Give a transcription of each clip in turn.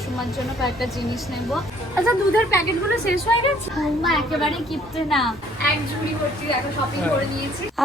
শাশুমার জন্য কয়েকটা জিনিস নেব। আচ্ছা দুধের প্যাকেটগুলো শেষ হয়ে গেছে? মা একেবারে কিপতে না।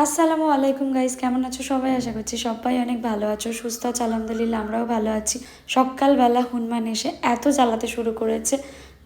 আসসালামু আলাইকুম গাইস কেমন আছো সবাই? আশা করছি সবাই অনেক ভালো আছো, সুস্থ আছো, আলহামদুলিল্লাহ আমরাও ভালো আছি। সকালবেলা হনুমান এসে এত জ্বালাতে শুরু করেছে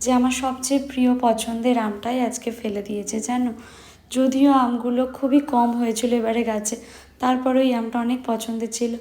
যে আমার সবচেয়ে প্রিয় পছন্দের আমটাই আজকে ফেলে দিয়েছে, জানো? যদিও আমগুলো খুবই কম হয়েছিল এবারে গাছে, তারপরে এই আমটা অনেক পছন্দের ছিল।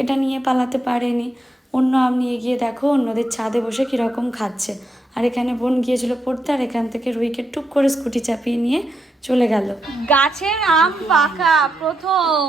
এটা নিয়ে পালাতে পারেনি। অন্য আম নিয়ে গিয়ে দেখো অন্যদের ছাদে বসে কীরকম খাচ্ছে। আর এখানে বোন গিয়েছিল পড়তে আর এখান থেকে রুইকে টুক করে স্কুটি চাপিয়ে নিয়ে চলে গেল। গাছের আম পাকা প্রথম।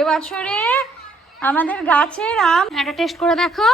এবছরে আমাদের গাছের আম। একটা টেস্ট করে দেখো।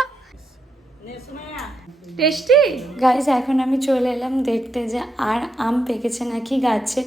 টেস্টি গাইজ এখন আমি চলে এলাম দেখতে যে আর আম পেকেছে নাকি গাছে।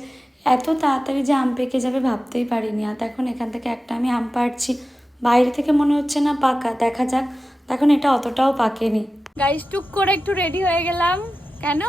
এত তাড়াতাড়ি যে আম পেকে যাবে ভাবতেই পারিনি। আর এখন এখান থেকে একটা আমি আম পাড়ছি। বাইরে থেকে মনে হচ্ছে না পাকা। দেখা যাক তখন এটা অতটাও পাকেনি। গাইস টুক করে একটু রেডি হয়ে গেলাম। কেন?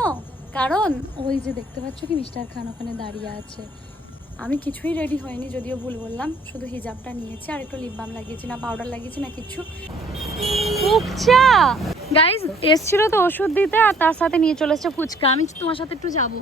কারণ ওই যে দেখতে পাচ্ছ কি মিস্টার খান ওখানে দাঁড়িয়ে আছে। আমি কিছুই রেডি হয়নি যদিও ভুল বললাম। শুধু হিজাবটা নিয়েছি আর একটু লিপ বাম লাগিয়েছি না পাউডার লাগিয়েছি না কিছু। ফুচকা গাইস এসছিল তো ওষুধ দিতে আর তার সাথে নিয়ে চলে এসছে ফুচকা। আমি তোমার সাথে একটু যাব।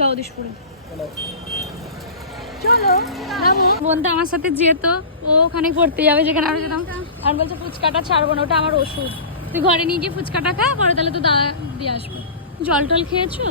জগদীশপুরে চলো নামো আমার সাথে যেত ও ওখানে পড়তে যাবে যেখানে আমরা যেতাম। আর বলছে ফুচকাটা ছাড়বো না ওটা আমার ওষুধ। তুই ঘরে নিয়ে গিয়ে ফুচকাটা খা পরে তাহলে তো দাদা দিয়ে আসব। জল টল খেয়েছো?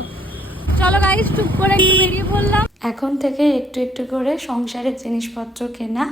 চলো গাইস চুপ করে একটু বেরিয়ে পড়লাম। এখন থেকে একটু একটু করে সংসারের জিনিসপত্র কেনা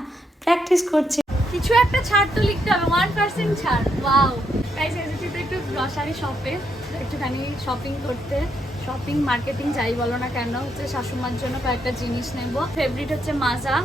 প্র্যাকটিস করছি। কিছু একটা ছাড় তো লিখতে হবে ওয়ান পার্সেন্ট ছাড়। ওয়াও গাইস এসেছি তো একটু গ্রসারি শপে একটুখানি শপিং করতে শপিং মার্কেটিং যাই বলো না কেন হচ্ছে শাশুমার জন্য কয়েকটা জিনিস নেব। ফেভারিট হচ্ছে মাজা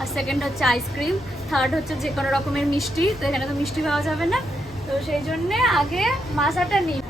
আর সেকেন্ড হচ্ছে আইসক্রিম থার্ড হচ্ছে যে কোনো রকমের মিষ্টি তো এখানে তো মিষ্টি পাওয়া যাবে না। তো সেই জন্যে আগে মাজাটা নিই।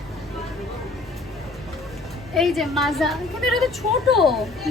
এই যে মাজা কিন্তু এটা তো ছোট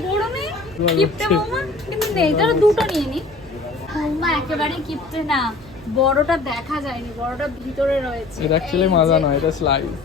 বড় নেই কিপটে বৌমা? কিন্তু নেই তাহলে দুটো নিয়ে নি। বৌমা একেবারে কিপটে না বড়টা দেখা যায়নি বড়টা ভিতরে রয়েছে। এটা অ্যাকচুয়ালি মাজা নয় এটা স্লাইস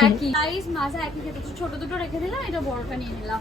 একই। সাইজ মাজা একই খেতে। ছোট দুটো রেখে দিলাম এটা বড়টা নিয়ে নিলাম।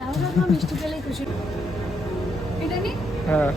তাহলে আপনার মিষ্টি পেলেই খুশি। এটা নি। হ্যাঁ।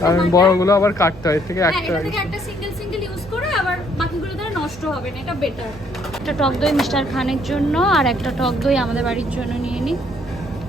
কারণ। বড়গুলো আবার কাটতে হয় থেকে হ্যাঁ, একটা একটা সিঙ্গেল সিঙ্গেল ইউজ করে আবার বাকিগুলো ধরে নষ্ট হবে না এটা বেটার একটা টক দই মিস্টার খানের জন্য আর একটা টক দই আমাদের বাড়ির জন্য নিয়ে নিই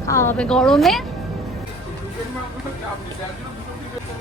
খাওয়া হবে গরমে।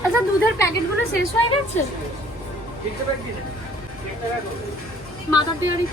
আচ্ছা দুধের প্যাকেটগুলো শেষ হয়ে গেছে? মাথা পিয়ারি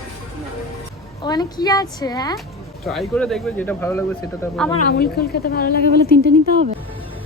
ওখানে কি আছে হ্যাঁ? ট্রাই করে দেখবে যেটা ভালো লাগবে সেটা তারপর আমার আমুল কুল খেতে ভালো লাগে বলে তিনটে নিতে হবে?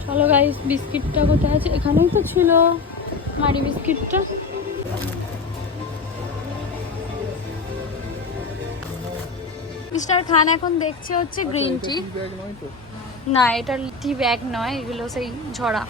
চলো গাইস বিস্কিটটা কোথায় আছে? এখানেই তো ছিল। মারি বিস্কিটটা। মিস্টার খান এখন দেখছে হচ্ছে গ্রিন টি নয় তো? না এটা টি ব্যাগ নয় এগুলো সেই ঝরা।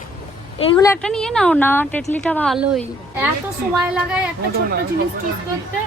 এইগুলো একটা নিয়ে নাও না টেটলিটা ভালোই। এত সময় লাগায় একটা ছোট্ট জিনিস চুজ করতে।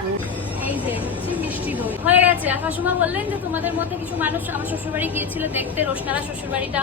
এই যে মিষ্টি দই। হয়ে গেছে। আসার সময় বললেন যে তোমাদের মধ্যে কিছু মানুষ আমার শ্বশুরবাড়ি গিয়েছিল দেখতে রোশনারা শ্বশুরবাড়িটা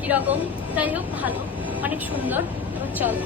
কীরকম। যাই হোক ভালো। অনেক সুন্দর। এবার চলো।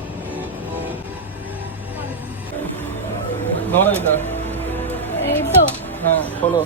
এই তো। হ্যাঁ খোলো।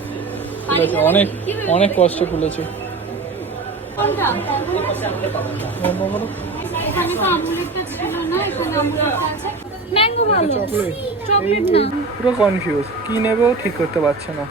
অনেক অনেক কষ্ট খুলেছে। কোনটা? বন্ধ তো আমুলেরটা ছিল না এখানে আমুলেরটা আছে। ম্যাঙ্গো ভালো। চকলেট। চকলেট না। পুরো কনফিউজ কি নেবেও ঠিক করতে পারছে না।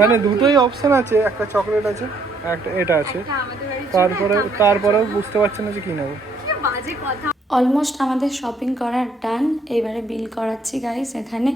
মানে দুটোই অপশন আছে একটা চকলেট আছে একটা এটা আছে। তারপরে তারপরেও বুঝতে পারছে না যে কি নেব। কি বাজে কথা। অলমোস্ট আমাদের শপিং করার ডান এবারে বিল করাচ্ছি গাইস এখানে।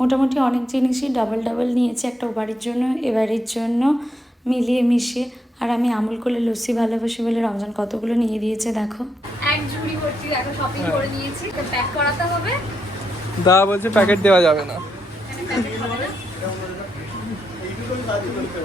মোটামুটি অনেক জিনিসই ডাবল ডাবল নিয়েছি একটা ও বাড়ির জন্য এবারের জন্য মিলিয়ে মিশিয়ে। আর আমি আমুল করে লস্যি ভালোবাসি বলে রমজান কতগুলো নিয়ে দিয়েছে দেখো। এক ঝুড়ি ভর্তি দেখো শপিং করে নিয়েছি। প্যাক করাতে হবে? দা বলছে প্যাকেট দেওয়া যাবে না।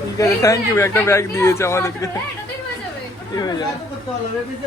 ঠিক আছে থ্যাংক ইউ একটা ব্যাগ দিয়েছে আমাদেরকে।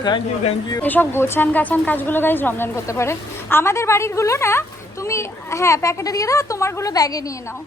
হ্যাঁ, হয়ে হয়ে এসব গোছান গাছান কাজগুলো গাইজ রমজান করতে পারে। আমাদের বাড়িরগুলো না তুমি হ্যাঁ প্যাকেটে দিয়ে দাও তোমারগুলো ব্যাগে নিয়ে নাও।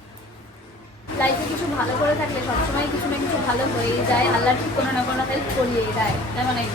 লাইফে কিছু ভালো করে থাকলে সবসময় কিছু না কিছু ভালো হয়েই যায়। আল্লাহ কোনো না কোনো হেল্প করিয়েই দেয়। এই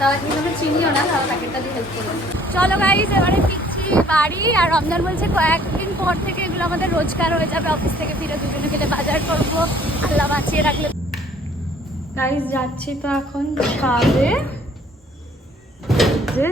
দাদা কিন্তু আমি চিনিও না দাদা প্যাকেটটা দিয়ে হেল্প করব চলো গাইজ এবারে পিচ্ছি বাড়ি আর রমজান বলছে কয়েকদিন পর থেকে এগুলো আমাদের রোজগার হয়ে যাবে। অফিস থেকে ফিরে দুজনে গেলে বাজার করব। আল্লাহ বাঁচিয়ে রাখলে। গাইজ যাচ্ছি তো এখন ছাদে যে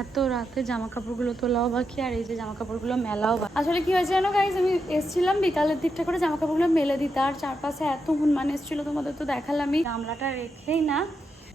এত রাতে জামা কাপড়গুলো তোলাও বাকি, আর এই যে জামা কাপড়গুলো মেলাও বাকি। আসলে কি হয়েছে জানো গাইজ আমি এসেছিলাম বিকালের দিকটা করে জামা কাপড়গুলো মেলে দিতে, আর চারপাশে এত হুনমান এসেছিল তোমাদের তো দেখালামই। গামলাটা রেখেই না,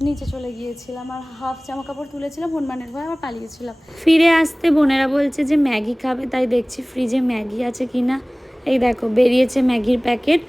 নিচে চলে গিয়েছিলাম আর হাফ জামা কাপড় তুলেছিলাম, হনুমানের ভয়ে আবার পালিয়েছিলাম। ফিরে আসতে বোনেরা বলছে যে ম্যাগি খাবে, তাই দেখছি ফ্রিজে ম্যাগি আছে কিনা। এই দেখো, বেরিয়েছে ম্যাগির প্যাকেট।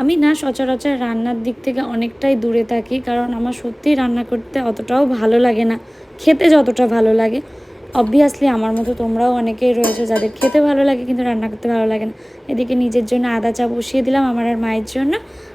আমি না সচরাচর রান্নার দিক থেকে অনেকটাই দূরে থাকি, কারণ আমার সত্যিই রান্না করতে অতটাও ভালো লাগে না। খেতে যতটা ভালো লাগে। অবভিয়াসলি আমার মতো তোমরাও অনেকেই রয়েছে যাদের খেতে ভালো লাগে কিন্তু রান্না করতে ভালো লাগে না। এদিকে নিজের জন্য আদা চা বসিয়ে দিলাম আমার আর মায়ের জন্য।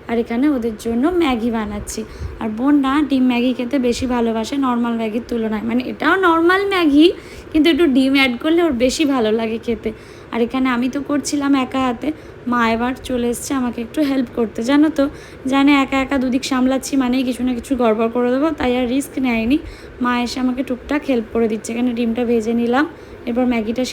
আর এখানে ওদের জন্য ম্যাগি বানাচ্ছি। আর বোন না ডিম ম্যাগি খেতে বেশি ভালোবাসে নর্মাল ম্যাগির তুলনায়। মানে এটাও নর্মাল ম্যাগি, কিন্তু একটু ডিম অ্যাড করলে ওর বেশি ভালো লাগে খেতে। আর এখানে আমি তো করছিলাম একা হাতে। মা এবার চলে এসছে আমাকে একটু হেল্প করতে। জানো তো, জানে একা একা দুদিক সামলাচ্ছি মানেই কিছু না কিছু গড়বড় করে দেবো, তাই আর রিস্ক নেয়নি। মা এসে আমাকে টুকটাক হেল্প করে দিচ্ছে। এখানে ডিমটা ভেজে নিলাম, এরপর ম্যাগিটা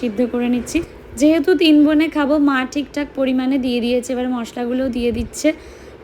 সিদ্ধ করে নিচ্ছি। যেহেতু তিন বোনে খাব, মা ঠিকঠাক পরিমাণে দিয়ে দিয়েছে, এবার মশলাগুলোও দিয়ে দিচ্ছে।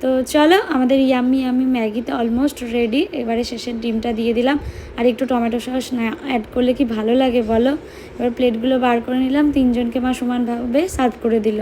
তো চলো আমাদের ইয়াম্মি ইয়াম্মি ম্যাগিতে অলমোস্ট রেডি এবারে শেষের ডিমটা দিয়ে দিলাম। আর একটু টমেটো সস না অ্যাড করলে কি ভালো লাগে বলো? এবার প্লেটগুলো বার করে নিলাম। তিনজনকে মা সমানভাবে সার্ভ করে দিল।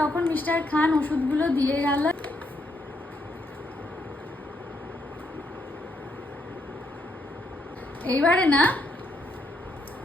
তখন মিস্টার খান ওষুধগুলো দিয়ে গেল। এইবারে না,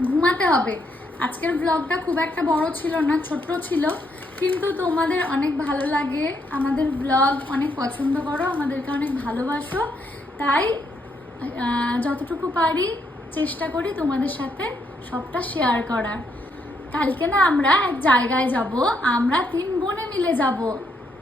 ঘুমাতে হবে। আজকের ব্লগটা খুব একটা বড় ছিল না, ছোট্ট ছিল। কিন্তু তোমাদের অনেক ভালো লাগে, আমাদের ব্লগ অনেক পছন্দ করো, আমাদেরকে অনেক ভালোবাসো। তাই যতটুকু পারি চেষ্টা করি তোমাদের সাথে সবটা শেয়ার করার। কালকে না আমরা এক জায়গায় যাব, আমরা তিন বোনে মিলে যাব।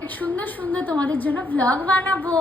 এক সুন্দর সুন্দর তোমাদের জন্য ব্লগ বানাবো।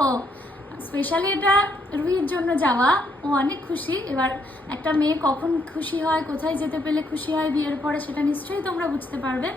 স্পেশালি এটা রুহির জন্য যাওয়া। ও অনেক খুশি। এবার একটা মেয়ে কখন খুশি হয়, কোথায় যেতে পেলে খুশি হয় বিয়ের পরে সেটা নিশ্চয়ই তোমরা বুঝতে পারবে।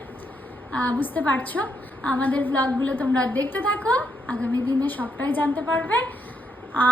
বুঝতে পারছ? আমাদের ব্লগগুলো তোমরা দেখতে থাকো। আগামী দিনে সবটাই জানতে পারবে।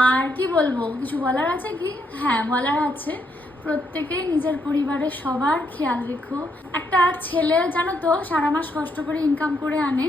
আর কি বলব, কিছু বলার আছে কি? হ্যাঁ বলার আছে। প্রত্যেকেই নিজের পরিবারের সবার খেয়াল রেখো। একটা ছেলে জানো তো সারা মাস কষ্ট করে ইনকাম করে আনে।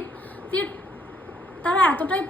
তারা এতটাই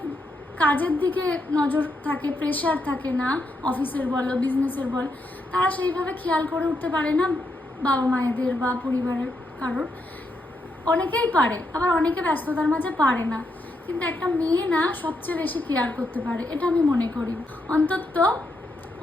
কাজের দিকে নজর থাকে প্রেশার থাকে না অফিসের বলো বিজনেসের বল, তারা সেইভাবে খেয়াল করে উঠতে পারে না বাবা মায়েদের বা পরিবারের কারোর। অনেকেই পারে, আবার অনেকে ব্যস্ততার মাঝে পারে না। কিন্তু একটা মেয়ে না সবচেয়ে বেশি কেয়ার করতে পারে, এটা আমি মনে করি। অন্তত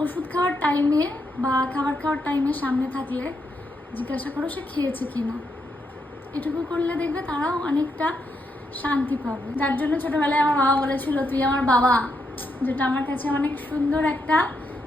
ওষুধ খাওয়ার টাইমে বা খাবার খাওয়ার টাইমে সামনে থাকলে জিজ্ঞাসা করো সে খেয়েছে কি না এটুকু করলে দেখবে তারাও অনেকটা শান্তি পাবে। যার জন্য ছোটবেলায় আমার বাবা বলেছিল, তুই আমার বাবা। যেটা আমার কাছে অনেক সুন্দর একটা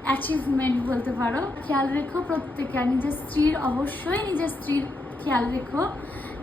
অ্যাচিভমেন্ট বলতে পারো। খেয়াল রেখো প্রত্যেকে আর নিজের স্ত্রীর অবশ্যই নিজের স্ত্রীর খেয়াল রেখো।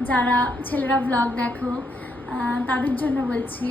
যারা ছেলেরা ব্লগ দেখো তাদের জন্য বলছি,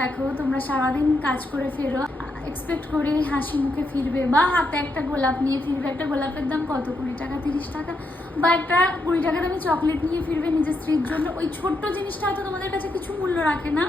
দেখো, তোমরা সারাদিন কাজ করে ফেরো। এক্সপেক্ট করি হাসি মুখে ফিরবে বা হাতে একটা গোলাপ নিয়ে ফিরবে। একটা গোলাপের দাম কত? কুড়ি টাকা, তিরিশ টাকা? বা একটা কুড়ি টাকা দামি চকলেট নিয়ে ফিরবে নিজের স্ত্রীর জন্য। ওই ছোট্ট জিনিসটা হয়তো তোমাদের কাছে কিছু মূল্য রাখে না।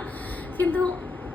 কিন্তু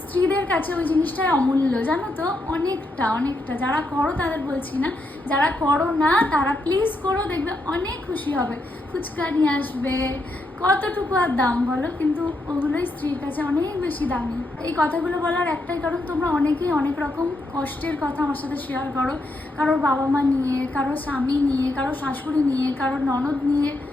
স্ত্রীদের কাছে ওই জিনিসটাই অমূল্য। জানো তো? অনেকটা অনেকটা। যারা করো তাদের বলছি না। যারা করো না, তারা প্লিজ করো, দেখবে অনেক খুশি হবে। ফুচকা নিয়ে আসবে। কতটুকু আর দাম বলো? কিন্তু ওগুলোই স্ত্রীর কাছে অনেক বেশি দামি। এই কথাগুলো বলার একটাই কারণ, তোমরা অনেকেই অনেক রকম কষ্টের কথা আমার সাথে শেয়ার করো। কারোর বাবা মা নিয়ে কারও স্বামী নিয়ে কারও শাশুড়ি নিয়ে, কারোর ননদ নিয়ে।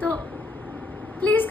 তো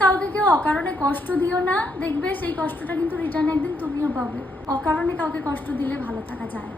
কাউকে কেউ অকারণে কষ্ট দিও না, দেখবে সেই কষ্টটা কিন্তু রিটার্ন একদিন তুমিও পাবে। অকারণে কাউকে কষ্ট দিলে ভালো থাকা যায়।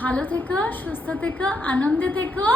ভালো থেকো, সুস্থ থেকো, আনন্দে থেকো,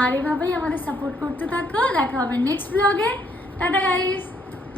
আর এভাবেই আমাদের সাপোর্ট করতে থাকো। দেখা হবে নেক্সট ব্লগে টাটা গাইস